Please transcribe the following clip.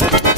you